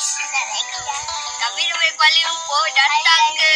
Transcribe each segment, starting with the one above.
Kami dari Kuala Lumpur datang ke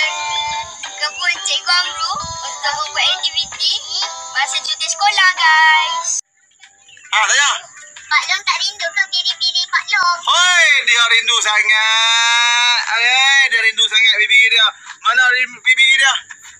kebun Cikgu Amru untuk membuat aktiviti masa cuti sekolah guys. Ah, tanya. Pak Long tak rindu ke biri-biri Pak Long? Hoi, dia rindu sangat. Eh, dia rindu sangat bibi dia. Mana bibi dia?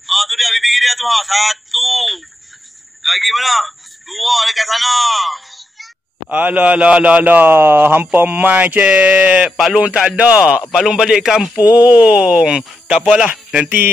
Ah, tu dia bibi dia tu ha. Satu. Lagi mana? Dua dekat sana. Alah, alah, alah, alah. Hampa mai, cik. Pak Long tak ada. Pak Long balik kampung. Tak apalah. Nanti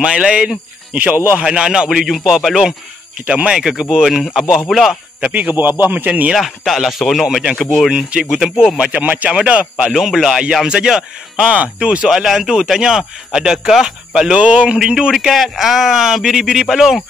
mai lain. InsyaAllah anak-anak boleh jumpa Pak Long. Kita mai ke kebun Abah pula. Tapi kebun Abah macam ni lah. Taklah seronok macam kebun Cikgu Tempur. Macam-macam ada. Pak Long bela ayam saja. Ha, tu soalan tu. Tanya, adakah Pak Long rindu dekat ah biri-biri Pak Long?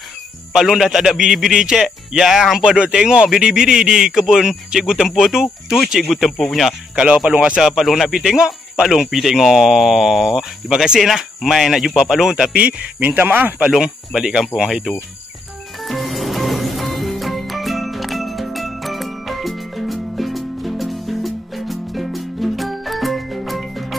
Pak Long dah tak ada biri-biri cik. Ya, hampa duk tengok biri-biri di kebun Cikgu Tempur tu. Tu Cikgu Tempur punya. Kalau Pak Long rasa Pak Long nak pergi tengok, Pak Long pergi tengok. Terima kasih lah. Mai nak jumpa Pak Long tapi minta maaf Pak Long balik kampung hari tu.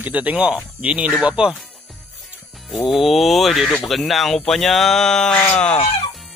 Mari kita tengok Jenny dia buat apa. Oh, dia duduk berenang rupanya.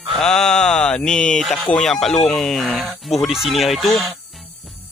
Ah, ni takung yang Pak Long buh di sini hari tu.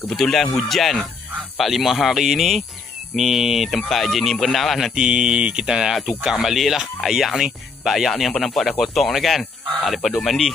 Kebetulan hujan 4-5 hari ni. Ni tempat Jenny berenang lah. Nanti kita nak tukar balik lah ayak ni. Sebab ayak ni yang nampak dah kotor dah kan. Ha, lepas duduk mandi.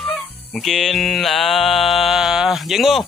Mungkin... Uh, Jenggo.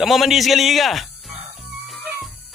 Tak mau mandi sekali ke?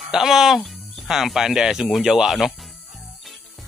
Tak mau. Hang pandai sungguh jawab no.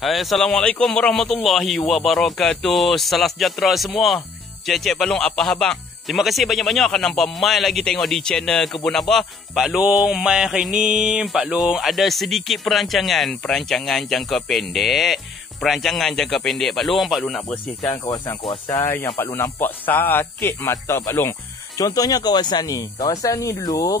Hai, Assalamualaikum warahmatullahi wabarakatuh. Salam sejahtera semua. Cek-cek Pak Long apa habang? Terima kasih banyak-banyak kerana nampak mai lagi tengok di channel Kebun Abah. Pak Long mai hari ni, Pak Long ada sedikit perancangan. Perancangan jangka pendek. Perancangan jangka pendek Pak Long. Pak Long nak bersihkan kawasan-kawasan yang Pak Long nampak sakit mata Pak Long. Contohnya kawasan ni. Kawasan ni dulu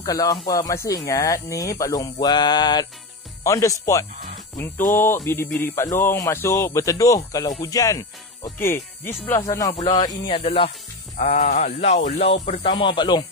kalau hampa masih ingat ni Pak Long buat on the spot untuk biri-biri Pak Long masuk berteduh kalau hujan. Okey, di sebelah sana pula ini adalah uh, lau lau pertama Pak Long.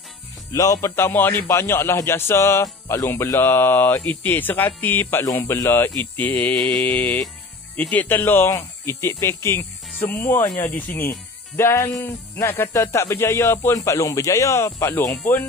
Lau pertama ni banyaklah jasa Pak Long bela itik serati, Pak Long bela itik itik telong, itik packing, semuanya di sini. Dan nak kata tak berjaya pun Pak Long berjaya. Pak Long pun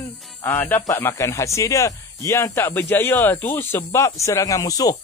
uh, dapat makan hasil dia. Yang tak berjaya tu sebab serangan musuh.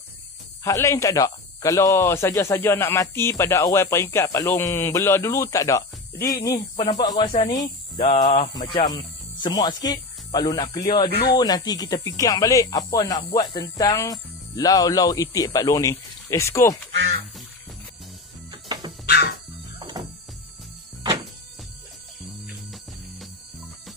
Hak lain tak ada. Kalau saja-saja nak mati pada awal peringkat Pak Long bela dulu tak ada. Jadi ni apa nampak kawasan ni? Dah macam semua sikit. Pak Long nak clear dulu nanti kita fikir balik apa nak buat tentang lau-lau itik Pak Long ni. Let's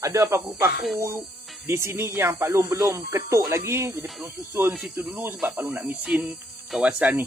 ada paku-paku di sini yang Pak Long belum ketuk lagi. Jadi Pak Long susun situ dulu sebab Pak Long nak misin kawasan ni.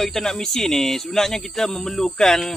Bila kita nak misi ni, sebenarnya kita memerlukan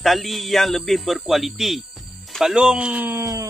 tali yang lebih berkualiti. Pak Long,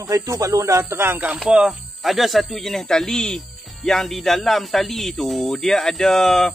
hari tu Pak Long dah terang kat hampa, ada satu jenis tali yang di dalam tali tu dia ada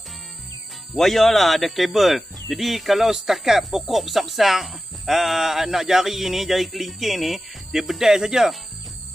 wire lah, ada kabel. Jadi kalau setakat pokok besar-besar uh, nak jari ni, jari kelingking ni, dia bedai saja.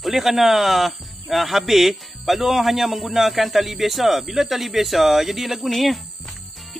Oleh kerana uh, habis, Pak Long hanya menggunakan tali biasa. Bila tali biasa, jadi lagu ni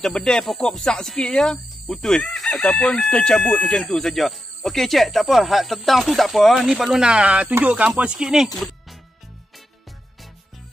kita bedai pokok besar sikit je. putus ataupun tercabut macam tu saja. Okey cik, tak apa. Hak tentang tu tak apa. Ni perlu nak tunjuk kampung sikit ni.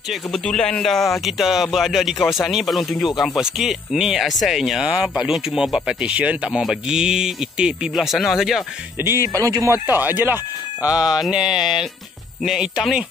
Cik, kebetulan dah kita berada di kawasan ni, Pak Long tunjuk kampus sikit. Ni asalnya Pak Long cuma buat partition, tak mau bagi itik pi belah sana saja. Jadi Pak Long cuma tak ajalah uh, net net hitam ni.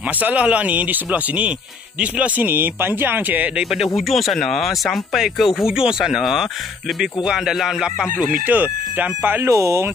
Masalah lah ni di sebelah sini. Di sebelah sini panjang cik daripada hujung sana sampai ke hujung sana lebih kurang dalam 80 meter. Dan Pak Long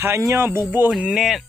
hanya bubuh net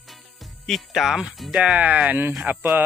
hitam dan apa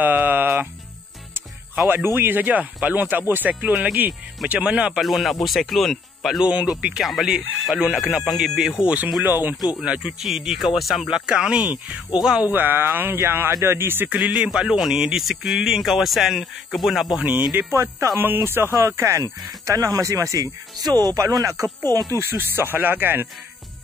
kawat duri saja. Pak Long tak buh siklon lagi. Macam mana Pak Long nak buh siklon? Pak Long duk pikir balik. Pak Long nak kena panggil backhoe semula untuk nak cuci di kawasan belakang ni. Orang-orang yang ada di sekeliling Pak Long ni, di sekeliling kawasan kebun abah ni, mereka tak mengusahakan tanah masing-masing. So, Pak Long nak kepung tu susah lah kan.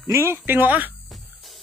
Ni, tengok ah.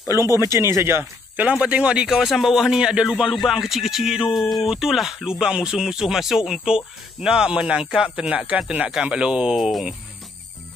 Pak Long macam ni saja. Kalau hampa tengok di kawasan bawah ni ada lubang-lubang kecil-kecil tu. Itulah lubang musuh-musuh masuk untuk nak menangkap ternakan-ternakan balong.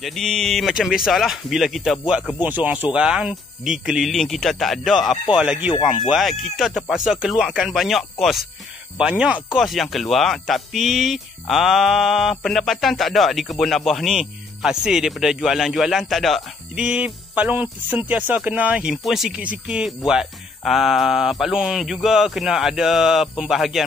Jadi macam biasalah bila kita buat kebun seorang-seorang, di keliling kita tak ada apa lagi orang buat, kita terpaksa keluarkan banyak kos. Banyak kos yang keluar tapi aa, pendapatan tak ada di kebun abah ni. Hasil daripada jualan-jualan tak ada. Jadi Palung sentiasa kena himpun sikit-sikit buat uh, Pak Long juga kena ada pembahagian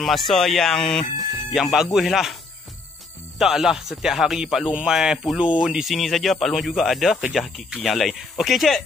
masa yang yang bagus lah. Taklah setiap hari Pak Long main pulun di sini saja. Pak Long juga ada kerja hakiki yang lain. Okey cik.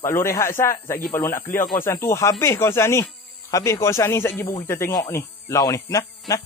Pak Long rehat sat. Sekejap Pak Long nak clear kawasan tu. Habis kawasan ni. Habis kawasan ni sekejap baru kita tengok ni. Lau ni. Nah, nah.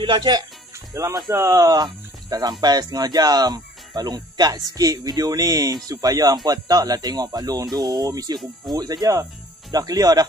Alhamdulillah cik. Dalam masa tak sampai setengah jam, Pak Long cut sikit video ni supaya hampa taklah tengok Pak Long duk misi rumput saja. Dah clear dah.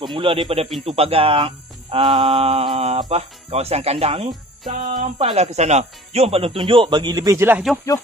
Bermula daripada pintu pagar uh, apa kawasan kandang ni sampailah ke sana. Jom Pak Long tunjuk bagi lebih jelas. Jom, jom.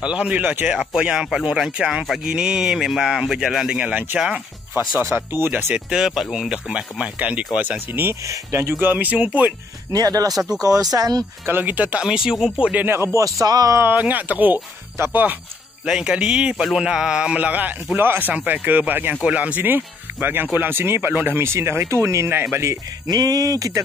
Alhamdulillah cik, apa yang Pak Long rancang pagi ni memang berjalan dengan lancar. Fasa satu dah settle, Pak Long dah kemas-kemaskan di kawasan sini. Dan juga misi rumput. Ni adalah satu kawasan, kalau kita tak misi rumput, dia nak rebus sangat teruk. Tak apa, lain kali Pak Long nak melarat pula sampai ke bahagian kolam sini. Bahagian kolam sini Pak Long dah misi dah itu ni naik balik. Ni kita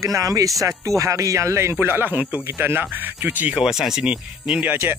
kena ambil satu hari yang lain pula lah untuk kita nak cuci kawasan sini. Ni dia cik.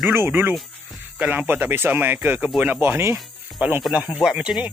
Dulu, dulu. Kalau hampa tak biasa main ke kebun abah ni, Pak Long pernah buat macam ni.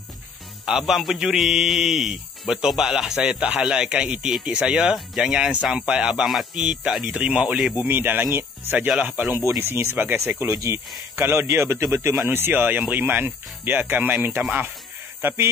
Abang pencuri. Bertobatlah saya tak halalkan itik-itik saya. Jangan sampai abang mati tak diterima oleh bumi dan langit. Sajalah Pak Long di sini sebagai psikologi. Kalau dia betul-betul manusia yang beriman, dia akan main minta maaf. Tapi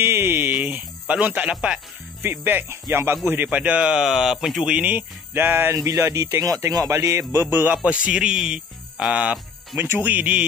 Pak Long tak dapat feedback yang bagus daripada pencuri ni dan bila ditengok-tengok balik beberapa siri uh, mencuri di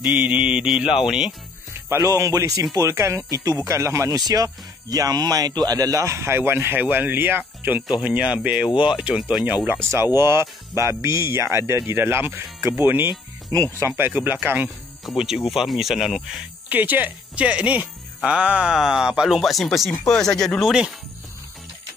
di di di lau ni Pak Long boleh simpulkan itu bukanlah manusia. Yang mai itu adalah haiwan-haiwan liar. Contohnya bewak contohnya ulat sawah babi yang ada di dalam kebun ni. Nu sampai ke belakang kebun Cikgu Fahmi sana nu. Okey cek cek ni. Ah Pak Long buat simple-simple saja dulu ni.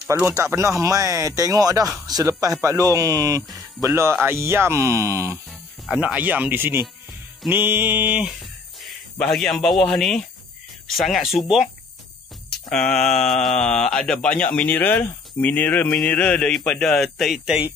Pak Long tak pernah mai tengok dah selepas Pak Long bela ayam anak ayam di sini. Ni bahagian bawah ni sangat subur. Uh, ada banyak mineral, mineral-mineral daripada tai-tai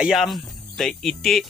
ayam, tai itik.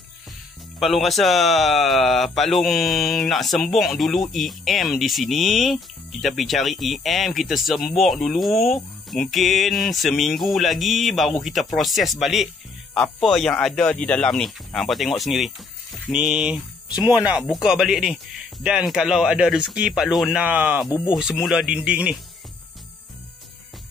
Palung rasa Palung nak sembok dulu EM di sini. Kita pergi cari EM, kita sembok dulu. Mungkin seminggu lagi baru kita proses balik apa yang ada di dalam ni. Hampa tengok sendiri. Ni semua nak buka balik ni. Dan kalau ada rezeki Pak Long nak bubuh semula dinding ni.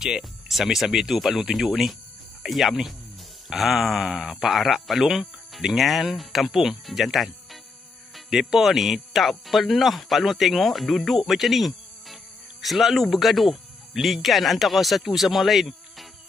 Cek, sambil-sambil tu Pak Long tunjuk ni. Ayam ni. Ah, Pak Arak Pak Long dengan kampung jantan. Depa ni tak pernah Pak Long tengok duduk macam ni. Selalu bergaduh. Ligan antara satu sama lain.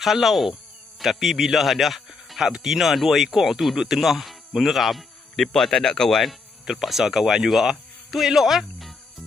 Halau. Tapi bila ada hak betina dua ekor tu duduk tengah mengeram. Depa tak ada kawan. Terpaksa kawan juga. Tu elok ah.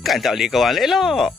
Kan tak boleh kawan elok.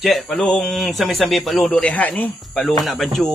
Cik, Pak Long sambil-sambil Pak Long duduk rehat ni. Pak Long nak baju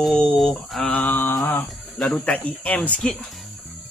uh, larutan EM sikit.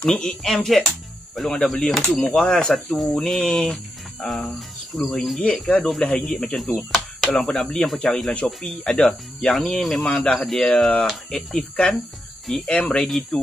Ni EM cik. Pak Long ada beli tu murah lah. Satu ni uh, RM10 ke RM12 macam tu. Kalau hampa nak beli, hampa cari dalam Shopee. Ada. Yang ni memang dah dia aktifkan. EM ready to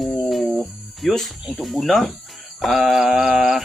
use untuk guna. Uh,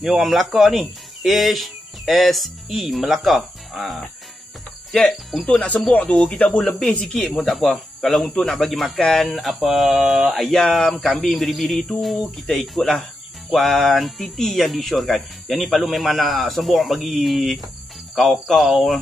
ni orang Melaka ni. H SE Melaka. Ha. Cik, untuk nak sembok tu kita boleh lebih sikit pun tak apa. Kalau untuk nak bagi makan apa ayam, kambing, biri-biri tu kita ikutlah kuantiti yang disyorkan. Yang ni perlu memang nak sembok bagi kau-kau.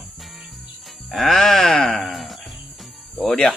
Ha. Oh dia.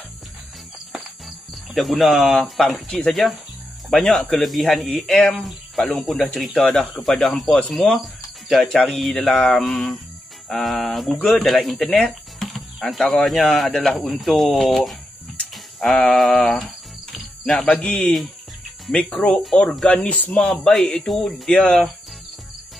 Kita guna pam kecil saja. Banyak kelebihan EM. Pak Long pun dah cerita dah kepada hampa semua kita cari dalam uh, Google dalam internet antaranya adalah untuk uh, nak bagi mikroorganisma baik itu dia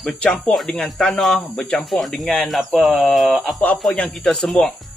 bercampur dengan tanah bercampur dengan apa apa-apa yang kita sembok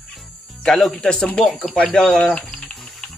kalau kita sembok kepada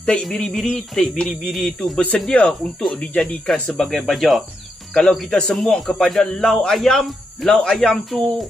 tek biri-biri tek biri-biri itu bersedia untuk dijadikan sebagai baja. Kalau kita sembok kepada lau ayam lauk ayam tu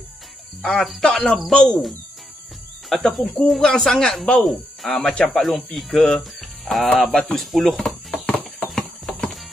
uh, taklah bau. Ataupun kurang sangat bau. Uh, macam Pak Long pi ke uh, Batu 10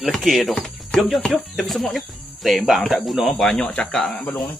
lekir tu. Jom jom jom kita pergi semua jom tembang tak guna banyak cakap dengan Pak Long ni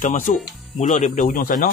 kita masuk mula daripada hujung sana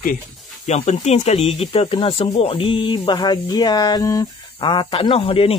okey yang penting sekali kita kena sembuk di bahagian uh, tanah dia ni.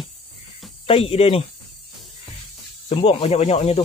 Taik dia ni. Sembuk banyak-banyaknya tu.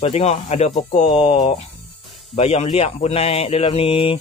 Kau tengok ada pokok bayam liak pun naik dalam ni.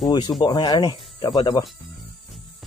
Ui, subak sangat lah ni. Tak apa, tak apa.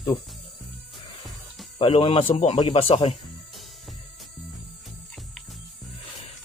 Tu. Pak Long memang sembuk bagi basah ni.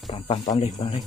Pam, pam, pam, pam, pam, pam.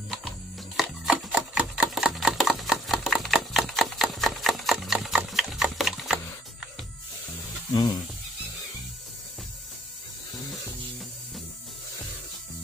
Hmm.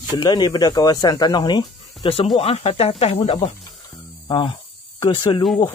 Selain daripada kawasan tanah ni, tersembuk ah atas-atas pun tak apa. Ah, ke seluruh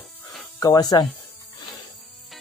kawasan.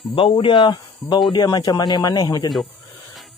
Bau dia, bau dia macam manis-manis macam tu.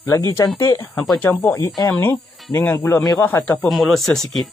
Lagi cantik, hampa campur EM ni dengan gula merah ataupun molasses sikit.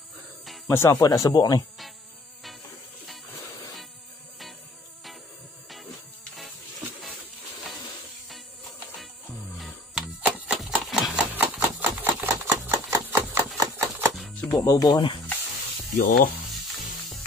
Masa apa nak sebut ni. Sebut bau-bau ni. Yo.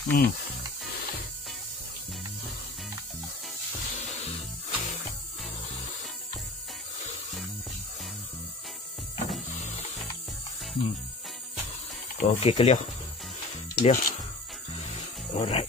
Hmm. Hmm. Okey, clear. Clear. Alright.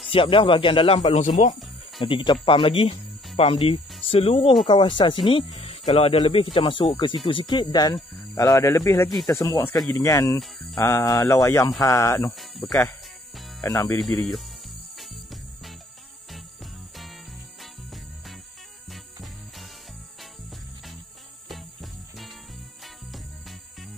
Siap dah bahagian dalam Pak Long Sembok. Nanti kita pam lagi. Pam di seluruh kawasan sini kalau ada lebih kita masuk ke situ sikit dan kalau ada lebih lagi kita sembuk sekali dengan uh, lau ayam ha no bekas kandang biri-biri tu.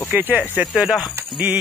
Okey cik, settle dah di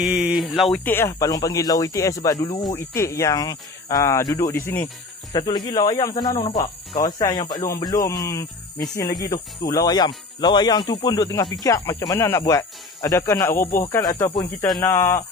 Lau Itik lah. Palung panggil Lau Itik eh sebab dulu Itik yang uh, duduk di sini. Satu lagi Lau Ayam sana tu nampak. Kawasan yang Pak Long belum mesin lagi tu. Tu Lau Ayam. Lau Ayam tu pun duduk tengah fikir macam mana nak buat. Adakah nak robohkan ataupun kita nak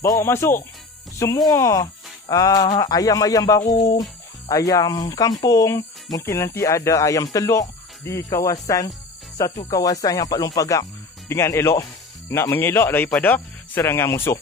bawa masuk semua uh, ayam-ayam baru, ayam kampung, mungkin nanti ada ayam telur di kawasan satu kawasan yang Pak Long pagak dengan elok nak mengelak daripada serangan musuh.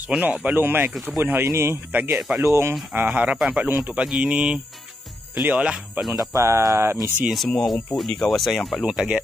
Seronok Pak Long mai ke kebun hari ni. Target Pak Long, uh, harapan Pak Long untuk pagi ni clear lah. Pak Long dapat mesin semua rumput di kawasan yang Pak Long target.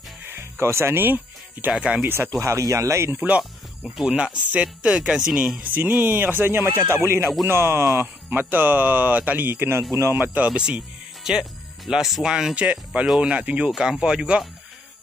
Kawasan ni kita akan ambil satu hari yang lain pula untuk nak settlekan sini. Sini rasanya macam tak boleh nak guna mata tali, kena guna mata besi. Cek. Last one cek. Pak Long nak tunjuk ke hampa juga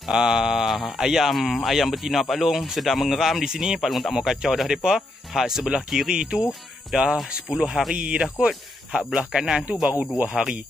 uh, ayam ayam betina Pak Long sedang mengeram di sini. Pak Long tak mau kacau dah depa. Hak sebelah kiri tu dah 10 hari dah kot. Hak belah kanan tu baru 2 hari.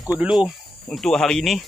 Cukup dulu untuk hari ni.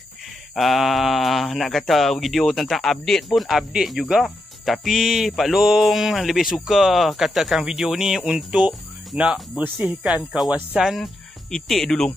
Uh, nak kata video tentang update pun update juga. Tapi Pak Long lebih suka katakan video ni untuk nak bersihkan kawasan itik dulu.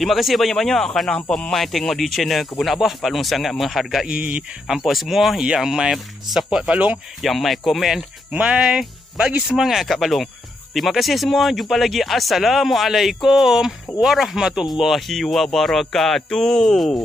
Terima kasih banyak-banyak kerana hampa mai tengok di channel Kebun Abah. Pak Long sangat menghargai hampa semua yang mai support Pak Long, yang mai komen, mai bagi semangat kat Pak Long. Terima kasih semua. Jumpa lagi. Assalamualaikum warahmatullahi wabarakatuh.